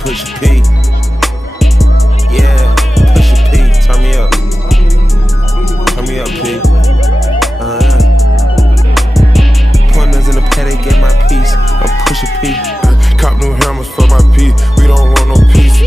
Push P. Yeah, push P. Turn me up. Turn me up, P. Uh-huh. Pointers in the Patek, get my piece. I'm push P. Cop new hammers for my P. We don't want no peace.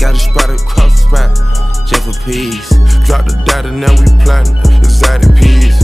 Got a spot across the spot, just for peace. Drop the data, now we plotting exotic peas.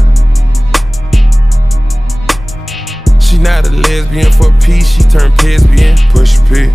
She not a lesbian for peace, she turned lesbian. Push P.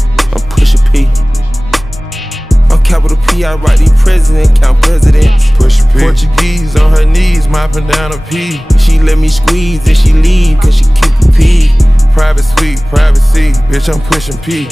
capital P, I write these president, count presidents. Push. Portuguese on her knees, mopping down a P. She let me squeeze and she leave, cause she keep a P. Private suite, privacy, bitch, I'm pushing P.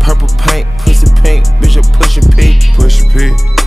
Purple paint, pussy pink, bitch, I'm pushing P. Push P. I'm pushing P.